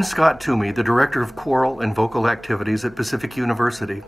I'm Scott Tuomi, the Director of Choral and Vocal Activities at Pacific University,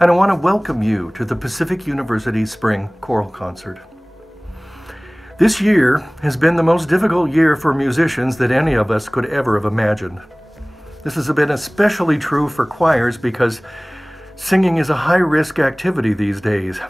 and I want to welcome you to the Pacific University Spring Choral Concert. This year has been the most difficult year for musicians that any of us could ever have imagined. This has been especially true for choirs because singing is a high risk activity these days.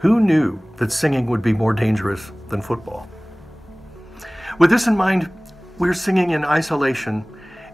Who knew that singing would be more dangerous than football? With this in mind, we're singing in isolation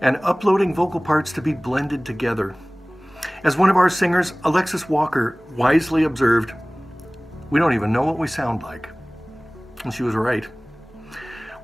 and uploading vocal parts to be blended together. As one of our singers, Alexis Walker, wisely observed, we don't even know what we sound like. And she was right.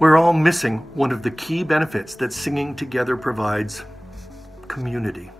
We're all missing one of the key benefits that singing together provides community.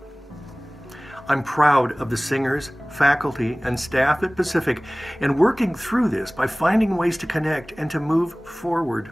I'm proud of the singers, faculty, and staff at Pacific in working through this by finding ways to connect and to move forward,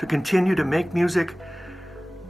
to continue to make music,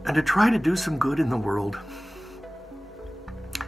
and to try to do some good in the world.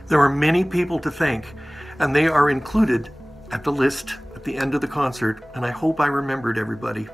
There are many people to thank, and they are included at the list at the end of the concert, and I hope I remembered everybody.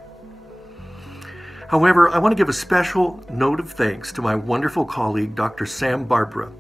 However, I want to give a special note of thanks to my wonderful colleague, Dr. Sam Barbara,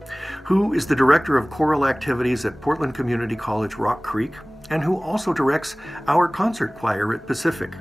who is the Director of Choral Activities at Portland Community College Rock Creek and who also directs our concert choir at Pacific.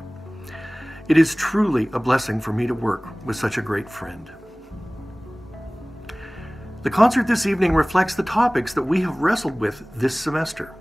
It is truly a blessing for me to work with such a great friend. The concert this evening reflects the topics that we have wrestled with this semester.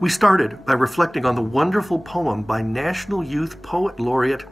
We started by reflecting on the wonderful poem by National Youth Poet Laureate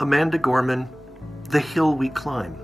Amanda Gorman, The Hill We Climb.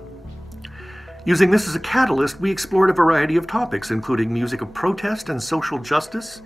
Using this as a catalyst, we explored a variety of topics, including music of protest and social justice,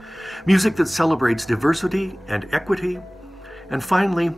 music that celebrates diversity and equity, and finally,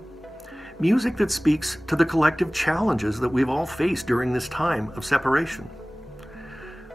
music that speaks to the collective challenges that we've all faced during this time of separation.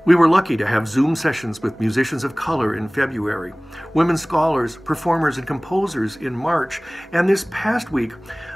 We were lucky to have Zoom sessions with musicians of color in February, women scholars, performers, and composers in March, and this past week,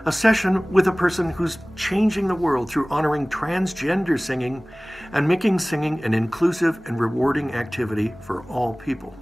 a session with a person who's changing the world through honoring transgender singing and making singing an inclusive and rewarding activity for all people.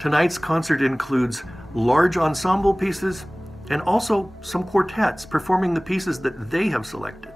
Tonight's concert includes large ensemble pieces and also some quartets performing the pieces that they have selected.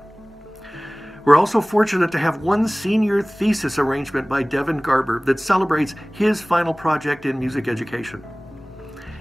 We're also fortunate to have one senior thesis arrangement by Devin Garber that celebrates his final project in music education,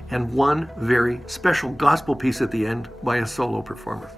and one very special gospel piece at the end by a solo performer.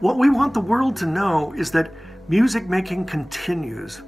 What we want the world to know is that music making continues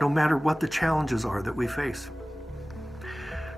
no matter what the challenges are that we face.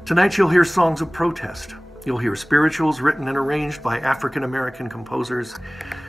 Tonight you'll hear songs of protest, You'll hear spirituals written and arranged by African American composers.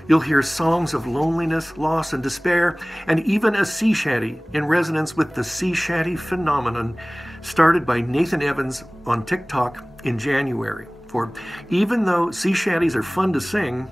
You'll hear songs of loneliness, loss, and despair, and even a sea shanty in resonance with the sea shanty phenomenon started by Nathan Evans on TikTok in January. For even though sea shanties are fun to sing,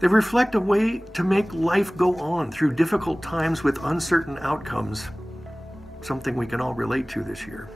they reflect a way to make life go on through difficult times with uncertain outcomes, something we can all relate to this year.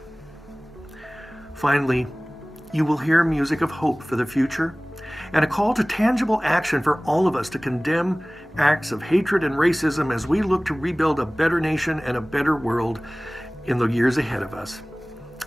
Finally, you will hear music of hope for the future and a call to tangible action for all of us to condemn acts of hatred and racism as we look to rebuild a better nation and a better world in the years ahead of us.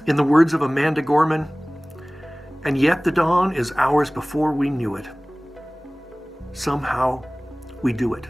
In the words of Amanda Gorman, and yet the dawn is ours before we knew it. Somehow we do it.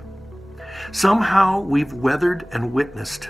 Somehow we've weathered and witnessed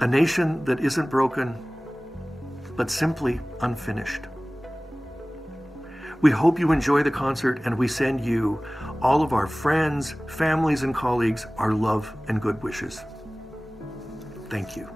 a nation that isn't broken, but simply unfinished. We hope you enjoy the concert and we send you, all of our friends, families, and colleagues, our love and good wishes. Thank you.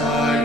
Illusions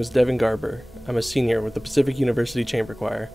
name is Devin Garber. I'm a senior with the Pacific University Chamber Choir.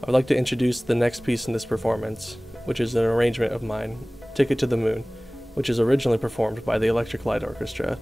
I would like to introduce the next piece in this performance, which is an arrangement of mine, Ticket to the Moon, which is originally performed by the Electric Light Orchestra.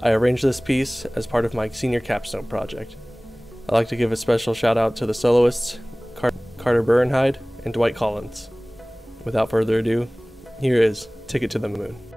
I arranged this piece as part of my senior capstone project. I'd like to give a special shout out to the soloists Car Carter Burnhide and Dwight Collins. Without further ado, here is Ticket to the Moon.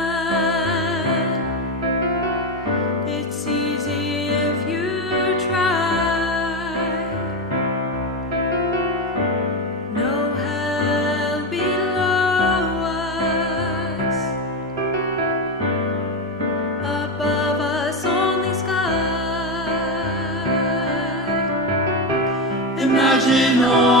No.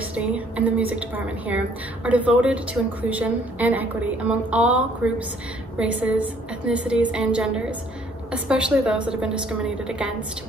University and the music department here are devoted to inclusion and equity among all groups, races, ethnicities, and genders, especially those that have been discriminated against.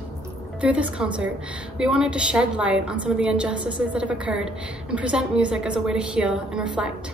Through this concert, we wanted to shed light on some of the injustices that have occurred and present music as a way to heal and reflect.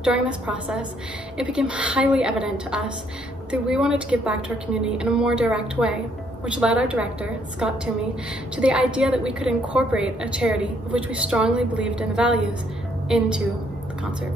During this process, it became highly evident to us that we wanted to give back to our community in a more direct way, which led our director, Scott Tuomi, to the idea that we could incorporate a charity of which we strongly believed in the values into the concert.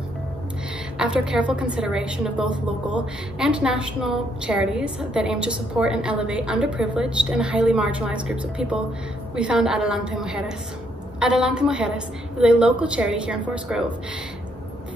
After careful consideration of both local and national charities that aim to support and elevate underprivileged and highly marginalized groups of people, we found Adelante Mujeres. Adelante Mujeres is a local charity here in Forest Grove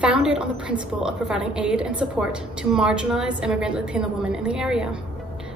founded on the principle of providing aid and support to marginalized immigrant Latina women in the area.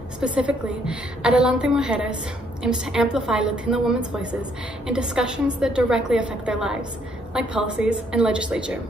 Specifically, Adelante Mujeres aims to amplify Latina women's voices in discussions that directly affect their lives, like policies and legislature,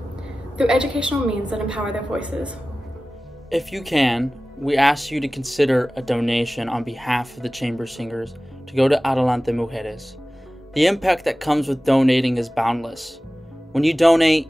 through educational means that empower their voices. If you can, we ask you to consider a donation on behalf of the Chamber Singers to go to Adelante Mujeres. The impact that comes with donating is boundless. When you donate,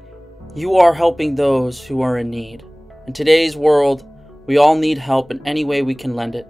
you are helping those who are in need. In today's world, we all need help in any way we can lend it.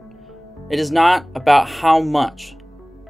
It is not about how much,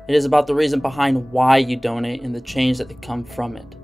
it is about the reason behind why you donate and the change that can come from it.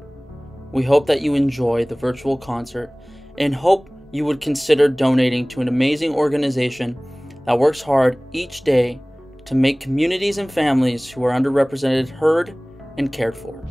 We hope that you enjoy the virtual concert and hope you would consider donating to an amazing organization that works hard each day to make communities and families who are underrepresented heard and cared for.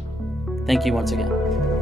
Thank you once again.